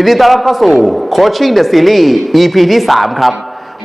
ยินดีต้อนรับเข้าสู่ Coaching the Series EP ที่ 3 ครับ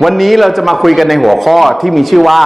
วันนี้เราจะมาคุยกันในหัวข้อที่มีชื่อว่า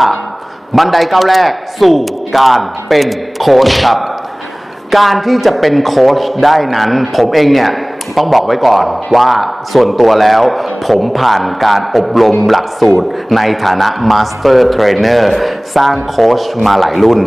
บันไดก้าวแรกสู่การเป็นโค้ชครับ การที่จะเป็นโค้ชได้นั้น ผมเองเนี่ย ต้องบอกไว้ก่อนว่าส่วนตัวแล้ว ผมผ่านการอบรมหลักสูตรในฐานะ Master Trainer สร้างโค้ชมาหลายรุ่น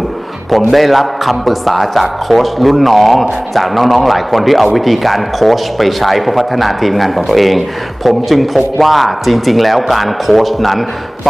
ผมได้รับคำปรึกษาจากโค้ชรุ่นน้อง จากน้องๆหลายคนที่เอาวิธีการโค้ชไปใช้เพื่อพัฒนาทีมงานของตัวเอง ผมจึงพบว่าจริง ๆ แล้วการโค้ชนั้น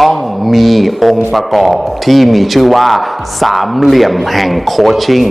ต้องมีองค์ประกอบที่มีชื่อว่าสามเหลี่ยมแห่งโคชชิ่ง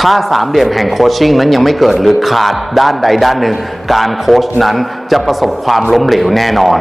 ถ้าสามเหลี่ยมแห่งโคชชิ่งนั้นยังไม่เกิดหรือขาดด้านใดด้านหนึ่ง การโคชนั้นจะประสบความล้มเหลวแน่นอน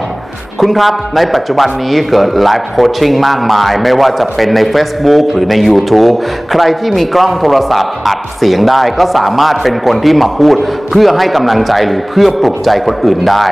คุณครับในปัจจุบันนี้เกิดไลฟ์โคชชิ่งมากมาย ไม่ว่าจะเป็นใน Facebook หรือใน YouTube ใครที่มีกล้องโทรศัพท์อัดเสียงได้ ก็สามารถเป็นคนที่มาพูด เพื่อให้กำลังใจหรือเพื่อปลุกใจคนอื่นได้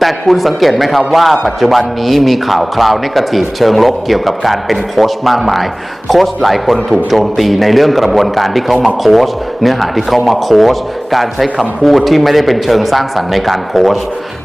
แต่คุณสังเกตไหมครับว่าปัจจุบันนี้มีข่าวคราวเนกาทีฟเชิงลบเกี่ยวกับการเป็นโค้ชมากมาย โค้ชหลายคนถูกโจมตีในเรื่องกระบวนการที่เขามาโค้ชเนื้อหาที่เขามาโค้ชการใช้คำพูดที่ไม่ได้เป็นเชิงสร้างสรรค์ในการโค้ช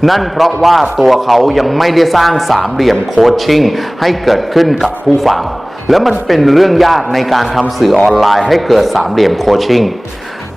นั่นเพราะว่าตัวเขายังไม่ได้สร้างสามเหลี่ยมโคชชิ่งให้เกิดขึ้นกับผู้ฟัง แล้วมันเป็นเรื่องยากในการทำสื่อออนไลน์ให้เกิดสามเหลี่ยมโคชชิ่ง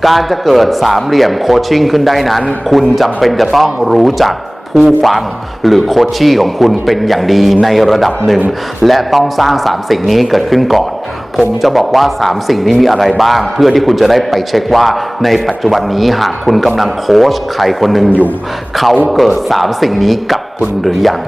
การจะเกิดสามเหลี่ยมโคชชิ่งขึ้นได้นั้น คุณจำเป็นจะต้องรู้จัก ผู้ฟังหรือโคชชี่ของคุณเป็นอย่างดีในระดับหนึ่ง และต้องสร้าง 3 สิ่งนี้เกิดขึ้นก่อน ผมจะบอกว่า 3 สิ่งนี้มีอะไรบ้าง เพื่อที่คุณจะได้ไปเช็คว่าในปัจจุบันนี้หากคุณกำลังโค้ชใครคนหนึ่งอยู่ เขาเกิด 3 สิ่งนี้กับคุณหรือยัง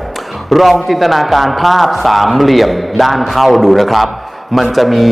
ลองจินตนาการภาพสามเหลี่ยมด้านเท่าดูนะครับ มันจะมี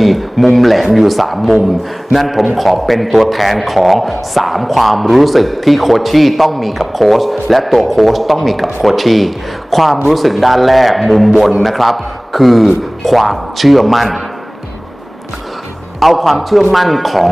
มุมแหลมอยู่ 3 มุม นั่นผมขอเป็นตัวแทนของ 3 ความรู้สึกที่โคชชี่ต้องมีกับโค้ชและตัวโค้ชต้องมีกับโคชชี่ความรู้สึกด้านแรกมุมบนนะครับ คือความเชื่อมั่น เอาความเชื่อมั่นของ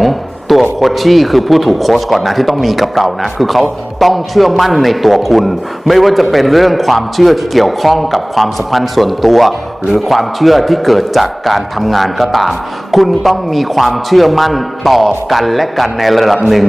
ตัวโคชชี่คือผู้ถูกโค้ชก่อนนะที่ต้องมีกับเรานะ คือเขาต้องเชื่อมั่นในตัวคุณ ไม่ว่าจะเป็นเรื่องความเชื่อที่เกี่ยวข้องกับความสัมพันธ์ส่วนตัว หรือความเชื่อที่เกิดจากการทำงานก็ตาม คุณต้องมีความเชื่อมั่นต่อกันและกันในระดับหนึ่ง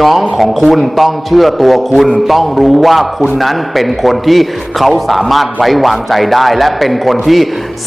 น้องของคุณต้องเชื่อตัวคุณ ต้องรู้ว่าคุณนั้นเป็นคนที่เขาสามารถไว้วางใจได้ และเป็นคนที่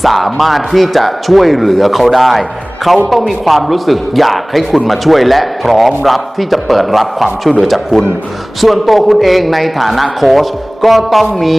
สามารถที่จะช่วยเหลือเขาได้ เขาต้องมีความรู้สึกอยากให้คุณมาช่วยและพร้อมรับที่จะเปิดรับความช่วยเหลือจากคุณ ส่วนตัวคุณเองในฐานะโค้ชก็ต้องมี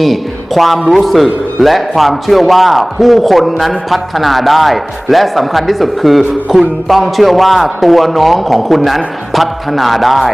ความรู้สึกและความเชื่อว่าผู้คนนั้นพัฒนาได้ และสำคัญที่สุดคือ คุณต้องเชื่อว่าตัวน้องของคุณนั้นพัฒนาได้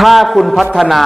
ถ้าคุณพัฒนา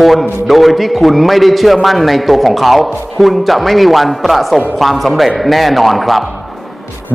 คนโดยที่คุณไม่ได้เชื่อมั่นในตัวของเขา คุณจะไม่มีวันประสบความสำเร็จแน่นอนครับ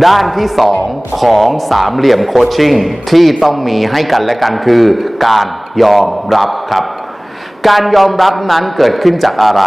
ด้านที่ 2 ของสามเหลี่ยมโคชชิ่งที่ต้องมีให้กันและกันคือ การยอมรับครับ การยอมรับนั้นเกิดขึ้นจากอะไร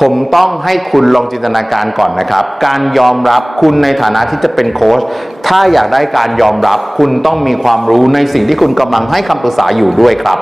ผมต้องให้คุณลองจินตนาการก่อนนะครับ การยอมรับคุณในฐานะที่จะเป็นโค้ชถ้าอยากได้การยอมรับ คุณต้องมีความรู้ในสิ่งที่คุณกำลังให้คำปรึกษาอยู่ด้วยครับ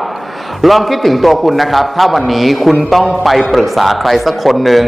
ลองคิดถึงตัวคุณนะครับ ถ้าวันนี้คุณต้องไปปรึกษาใครสักคนหนึ่ง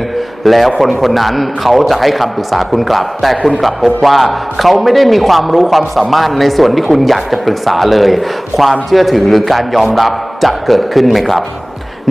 แล้วคนคนนั้นเขาจะให้คำปรึกษาคุณกลับ แต่คุณกลับพบว่าเขาไม่ได้มีความรู้ความสามารถในส่วนที่คุณอยากจะปรึกษาเลย ความเชื่อถือหรือการยอมรับจะเกิดขึ้นไหมครับ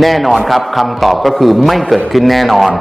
แน่นอนครับคำตอบก็คือไม่เกิดขึ้นแน่นอน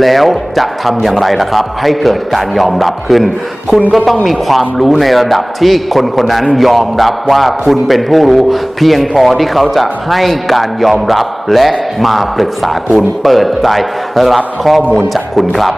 แล้วจะทำอย่างไรล่ะครับ ให้เกิดการยอมรับขึ้น คุณก็ต้องมีความรู้ในระดับที่คนคนนั้นยอมรับว่าคุณเป็นผู้รู้ เพียงพอที่เขาจะให้การยอมรับและมาปรึกษาคุณเปิดใจรับข้อมูลจากคุณครับ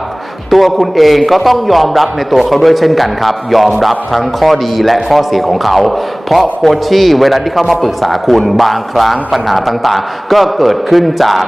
ตัวคุณเองก็ต้องยอมรับในตัวเขาด้วยเช่นกันครับ ยอมรับทั้งข้อดีและข้อเสียของเขา เพราะโคชชี่เวลาที่เข้ามาปรึกษาคุณบางครั้งปัญหาต่างๆ ก็เกิดขึ้นจาก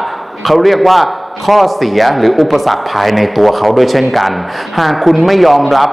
เขาเรียกว่าข้อเสียหรืออุปสรรคภายในตัวเขาด้วยเช่นกัน หากคุณไม่ยอมรับ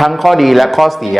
ทั้งข้อดีและข้อเสีย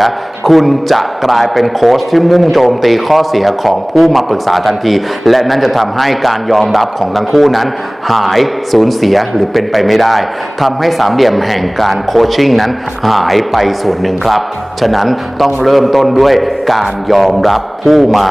คุณจะกลายเป็นโค้ชที่มุ่งโจมตีข้อเสียของผู้มาปรึกษาทันที และนั่นจะทำให้การยอมรับของทั้งคู่นั้น หายสูญเสียหรือเป็นไปไม่ได้ทำให้สามเหลี่ยมแห่งการโคชชิ่งนั้นหายไปส่วนหนึ่งครับ ฉะนั้นต้องเริ่มต้นด้วยการยอมรับผู้มา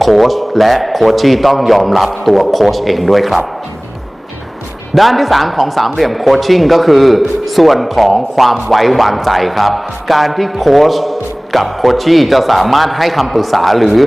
โค้ชและโคชชี่ต้องยอมรับตัวโค้ชเองด้วยครับ ด้านที่ 3 ของสามเหลี่ยมโคชชิ่งก็คือ ส่วนของความไว้วางใจครับ การที่โค้ชกับโคชชี่จะสามารถให้คำปรึกษาหรือ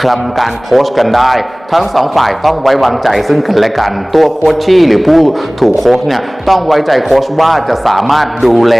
ทำการโค้ชกันได้ ทั้งสองฝ่ายต้องไว้วางใจซึ่งกันและกัน ตัวโค้ชชี่หรือผู้ถูกโค้ชเนี่ยต้องไว้ใจโค้ชว่าจะสามารถดูแล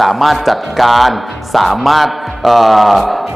สามารถจัดการ สามารถ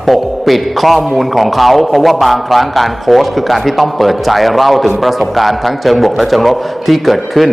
ปกปิดข้อมูลของเขา เพราะว่าบางครั้งการโค้ชคือการที่ต้องเปิดใจเล่าถึงประสบการณ์ทั้งเชิงบวกและเชิงลบที่เกิดขึ้น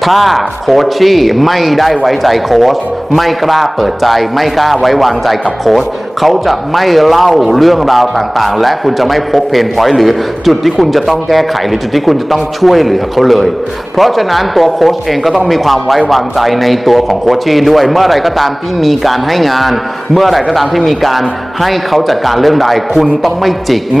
ถ้าโคชชี่ไม่ได้ไว้ใจโค้ชไม่กล้าเปิดใจ ไม่กล้าไว้วางใจกับโค้ชเขาจะไม่เล่าเรื่องราวต่างๆ และคุณจะไม่พบเพนพอยต์หรือจุดที่คุณจะต้องแก้ไขหรือจุดที่คุณจะต้องช่วยเหลือเขาเลย เพราะฉะนั้นตัวโค้ชเองก็ต้องมีความไว้วางใจในตัวของโคชชี่ด้วย เมื่อไรก็ตามที่มีการให้งาน เมื่อไรก็ตามที่มีการให้เขาจัดการเรื่องใด คุณต้องไม่จิกไ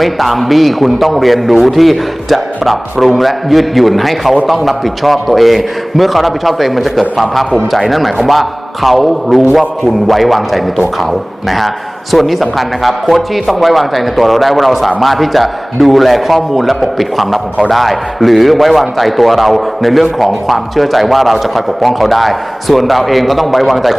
ม่ตามบี้ คุณต้องเรียนรู้ที่จะปรับปรุงและยืดหยุ่นให้เขาต้องรับผิดชอบตัวเองเมื่อเขารับผิดชอบตัวเองมันจะเกิดความภาคภูมิใจ นั่นหมายความว่าเขารู้ว่าคุณไว้วางใจในตัวเขานะฮะส่วนนี้สำคัญนะครับโค้ชที่ต้องไว้วางใจในตัวเราได้ว่าเราสามารถที่จะดูแลข้อมูลและปกปิดความลับของเขาได้ หรือไว้วางใจตัวเราในเรื่องของความเชื่อใจว่าเราจะคอยปกป้องเขาได้ ส่วนเราเองก็ต้องไว้วางใจโ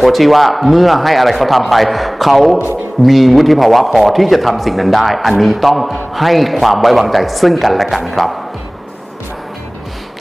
ค้ชที่ว่าเมื่อให้อะไรเขาทำไป เขามีวุฒิภาวะพอที่จะทำสิ่งนั้นได้ อันนี้ต้องให้ความไว้วางใจซึ่งกันและกันครับ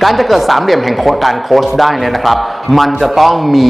การจะเกิดสามเหลี่ยมแห่งการโค้ชได้เนี่ยนะครับ มันจะต้องมี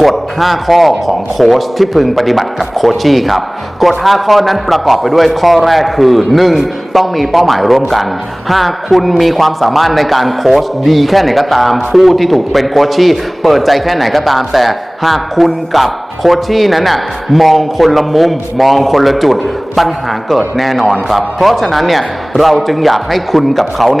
กฎ 5 ข้อของโค้ชที่พึงปฏิบัติกับโคชชี่ครับ กฎ 5 ข้อนั้นประกอบไปด้วยข้อแรกคือ 1. ต้องมีเป้าหมายร่วมกัน หากคุณมีความสามารถในการโค้ชดีแค่ไหนก็ตาม ผู้ที่ถูกเป็นโคชชี่เปิดใจแค่ไหนก็ตาม แต่หากคุณกับโคชชี่นั้นน่ะมองคนละมุม มองคนละจุดปัญหาเกิดแน่นอนครับ เพราะฉะนั้นเนี่ยเราจึงอยากให้คุณกับเขาเ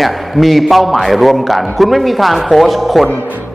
นี่ยมีเป้าหมายร่วมกัน คุณไม่มีทางโค้ชคน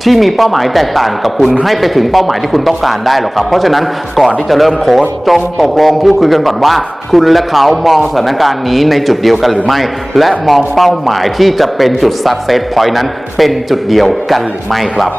ที่มีเป้าหมายแตกต่างกับคุณให้ไปถึงเป้าหมายที่คุณต้องการได้หรอกครับ เพราะฉะนั้นก่อนที่จะเริ่มโค้ชจงตกลงพูดคุยกันก่อนว่า คุณและเขามองสถานการณ์นี้ในจุดเดียวกันหรือไม่ และมองเป้าหมายที่จะเป็นจุด success point นั้น เป็นจุดเดียวกันหรือไม่ครับ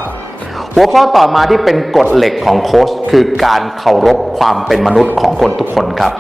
หัวข้อต่อมาที่เป็นกฎเหล็กของโค้ชคือการเคารพความเป็นมนุษย์ของคนทุกคนครับ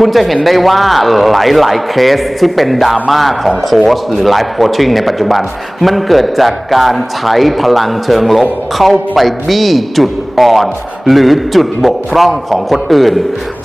คุณจะเห็นได้ว่าหลาย ๆ เคสที่เป็นดราม่าของโค้ชหรือไลฟ์โคชชิ่งในปัจจุบัน มันเกิดจากการใช้พลังเชิงลบเข้าไปบี้จุดอ่อน หรือจุดบกพร่องของคนอื่น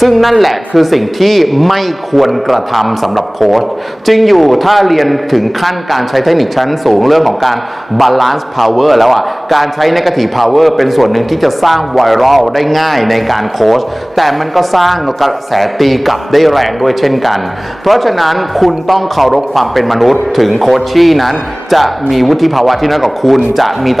ซึ่งนั่นแหละคือสิ่งที่ไม่ควรกระทำสำหรับโค้ชจริงอยู่ถ้าเรียนถึงขั้นการใช้เทคนิคชั้นสูงเรื่องของการ balance power แล้วอะการใช้ negative power เป็นส่วนหนึ่งที่จะสร้างไวรัลได้ง่ายในการโค้ชแต่มันก็สร้างกระแสตีกลับได้แรงด้วยเช่นกัน เพราะฉะนั้นคุณต้องเคารพความเป็นมนุษย์ ถึงโคชชี่นั้น จะมีวุฒิภาวะที่น้อยกว่าคุณ จะมีต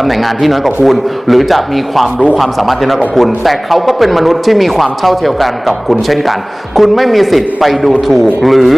ำแหน่งงานที่น้อยกว่าคุณ หรือจะมีความรู้ความสามารถที่น้อยกว่าคุณ แต่เขาก็เป็นมนุษย์ที่มีความเท่าเทียมกันกับคุณเช่นกัน คุณไม่มีสิทธิ์ไปดูถูกหรือ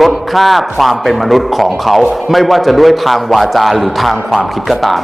ลดค่าความเป็นมนุษย์ของเขา ไม่ว่าจะด้วยทางวาจาหรือทางความคิดก็ตาม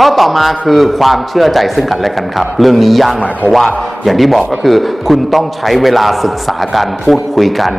ข้อต่อมาคือความเชื่อใจซึ่งกันและกันครับ เรื่องนี้ยากหน่อยเพราะว่าอย่างที่บอกก็คือ คุณต้องใช้เวลาศึกษากันพูดคุยกัน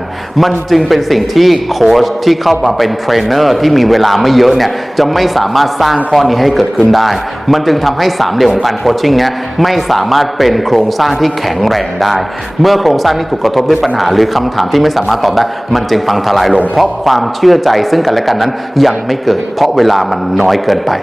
มันจึงเป็นสิ่งที่โค้ชที่เข้ามาเป็นเทรนเนอร์ที่มีเวลาไม่เยอะเนี่ยจะไม่สามารถสร้างข้อนี้ให้เกิดขึ้นได้ มันจึงทำให้สามเหลี่ยมของการโคชชิ่งเนี้ยไม่สามารถเป็นโครงสร้างที่แข็งแรงได้ เมื่อโครงสร้างที่ถูกกระทบด้วยปัญหา หรือคำถามที่ไม่สามารถตอบได้ มันจึงพังทลายลง เพราะความเชื่อใจซึ่งกันและกันนั้นยังไม่เกิด เพราะเวลามันน้อยเกินไป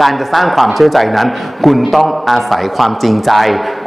การจะสร้างความเชื่อใจนั้น คุณต้องอาศัยความจริงใจ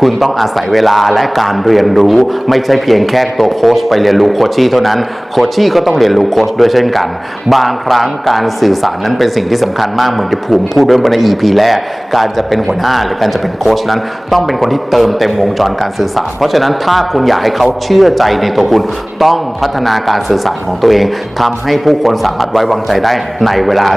คุณต้องอาศัยเวลาและการเรียนรู้ ไม่ใช่เพียงแค่ตัวโค้ชไปเรียนรู้โคชชี่เท่านั้นโคชชี่ก็ต้องเรียนรู้โค้ชด้วยเช่นกัน บางครั้งการสื่อสารนั้นเป็นสิ่งที่สำคัญมากเหมือนที่ผมพูดด้วยใน EP แรก การจะเป็นหัวหน้าหรือการจะเป็นโค้ชนั้น ต้องเป็นคนที่เติมเต็มวงจรการสื่อสาร เพราะฉะนั้นถ้าคุณอยากให้เขาเชื่อใจในตัวคุณต้องพัฒนาการสื่อสารของตัวเองทำให้ผู้คนสามารถไว้วางใจได้ในเวลา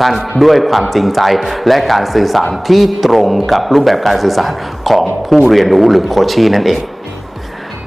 สั้นด้วยความจริงใจและการการสื่อสารที่ตรงกับรูปแบบการสื่อสารของผู้เรียนรู้หรือโคชชี่นั่นเอง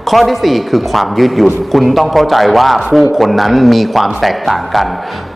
ข้อทีสี่ 4 คือความยืดหยุ่น คุณต้องเข้าใจว่าผู้คนนั้นมีความแตกต่างกัน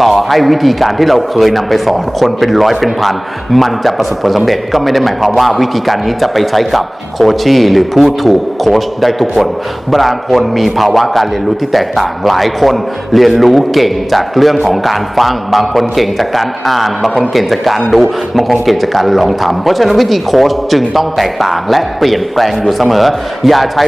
ต่อให้วิธีการที่เราเคยนำไปสอนคนเป็นร้อยเป็นพัน มันจะประสบผลสำเร็จก็ไม่ได้หมายความว่าวิธีการนี้จะไปใช้กับโคชชี่หรือผู้ถูกโคชได้ทุกคน บางคนมีภาวะการเรียนรู้ที่แตกต่าง หลายคนเรียนรู้เก่งจากเรื่องของการฟัง บางคนเก่งจากการอ่าน บางคนเก่งจากการดู บางคนเก่งจากการลองทำเพราะฉะนั้นวิธีโคชจึงต้องแตกต่างและเปลี่ยนแปลงอยู่เสมอ อย่าใช้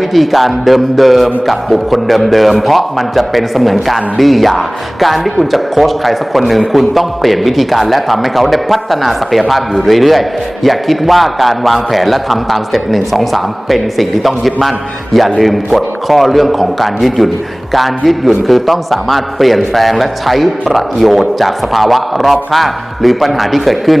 วิธีการเดิมๆกับบุคคลเดิมๆเพราะมันจะเป็นเสมือนการดื้อยา การที่คุณจะโค้ชใครสักคนหนึ่งคุณต้องเปลี่ยนวิธีการและทำให้เขาได้พัฒนาศักยภาพอยู่เรื่อยๆ อย่าคิดว่าการวางแผนและทำตามสเต็ปหนึ่งสองสามเป็นสิ่งที่ต้องยึดมั่น อย่าลืมกฎข้อเรื่องของการยืดหยุ่น การยืดหยุ่นคือต้องสามารถเปลี่ยนแปลงและใช้ประโยชน์จากสภาวะรอบข้างหรือปัญหาที่เกิดขึ้น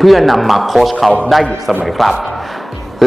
เพื่อนำมาโค้ชเขาได้อยู่เสมอครับ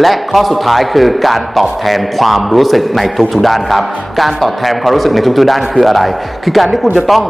และข้อสุดท้ายคือการตอบแทนความรู้สึกในทุกๆด้านครับ การตอบแทนความรู้สึกในทุกๆด้านคืออะไร คือการที่คุณจะต้อง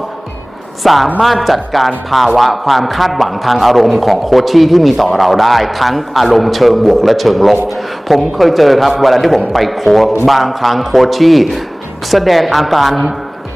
สามารถจัดการภาวะความคาดหวังทางอารมณ์ของโคชชี่ที่มีต่อเราได้ ทั้งอารมณ์เชิงบวกและเชิงลบ ผมเคยเจอครับเวลาที่ผมไปโค้ชบางครั้งโคชชี่แสดงอาการ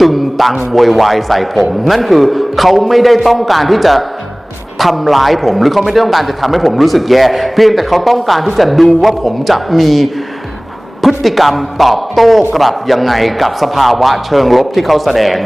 ตึงตังโวยวายใส่ผม นั่นคือเขาไม่ได้ต้องการที่จะ ทำร้ายผม หรือเขาไม่ได้ต้องการจะทำให้ผมรู้สึกแย่ เพียงแต่เขาต้องการที่จะดูว่าผมจะมีพฤติกรรมตอบโต้กลับยังไงกับสภาวะเชิงลบที่เขาแสดง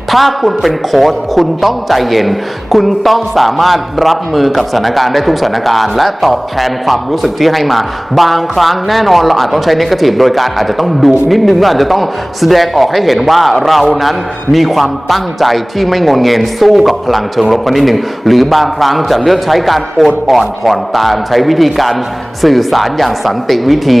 ถ้าคุณเป็นโค้ชคุณต้องใจเย็น คุณต้องสามารถรับมือกับสถานการณ์ได้ทุกสถานการณ์ และตอบแทนความรู้สึกที่ให้มา บางครั้งแน่นอนเราอาจต้องใช้เนกาทีฟโดยการอาจจะต้องดุนิดนึงเราอาจจะต้องแสดงออกให้เห็นว่าเรานั้นมีความตั้งใจที่ไม่งนเงินสู้กับพลังเชิงลบคนนิดนึงหรือบางครั้งจะเลือกใช้การโอดอ่อนผ่อนตาม ใช้วิธีการสื่อสารอย่างสันติวิธี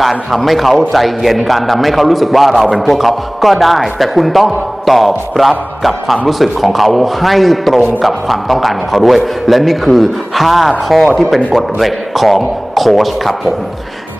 การทำให้เขาใจเย็นการทำให้เขารู้สึกว่าเราเป็นพวกเขาก็ได้ แต่คุณต้องตอบรับกับความรู้สึกของเขาให้ตรงกับความต้องการของเขาด้วย และนี่คือ 5 ข้อที่เป็นกฎเหล็กของโค้ชครับผม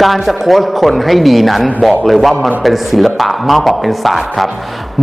การจะโค้ชคนให้ดีนั้นบอกเลยว่ามันเป็นศิลปะมากกว่าเป็นศาสตร์ครับ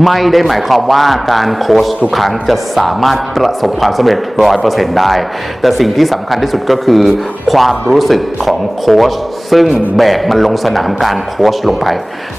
ไม่ได้หมายความว่าการโค้ชทุกครั้งจะสามารถประสบความสำเร็จร้อยเปอร์เซ็นต์ได้ แต่สิ่งที่สำคัญที่สุดก็คือ ความรู้สึกของโค้ชซึ่งแบกมันลงสนามการโค้ชลงไป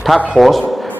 ถ้าโค้ช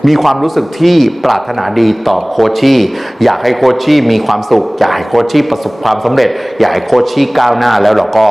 มีความรู้สึกที่ปรารถนาดีต่อโคชี่อยากให้โคชี่มีความสุข อยากให้โคชี่ประสบความสำเร็จ อยากให้โคชี่ก้าวหน้าแล้วเราก็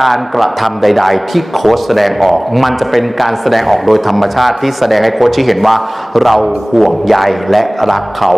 การกระทำใด ๆ ที่โค้ชแสดงออก มันจะเป็นการแสดงออกโดยธรรมชาติที่แสดงให้โคชี่เห็นว่าเราห่วงใยและรักเขา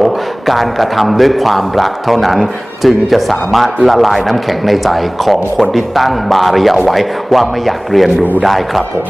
การกระทำด้วยความรักเท่านั้น จึงจะสามารถละลายน้ำแข็งในใจของคนที่ตั้งบาเรียเอาไว้ว่าไม่อยากเรียนรู้ได้ครับผม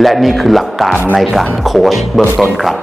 และนี่คือหลักการในการโค้ชเบื้องต้นครับ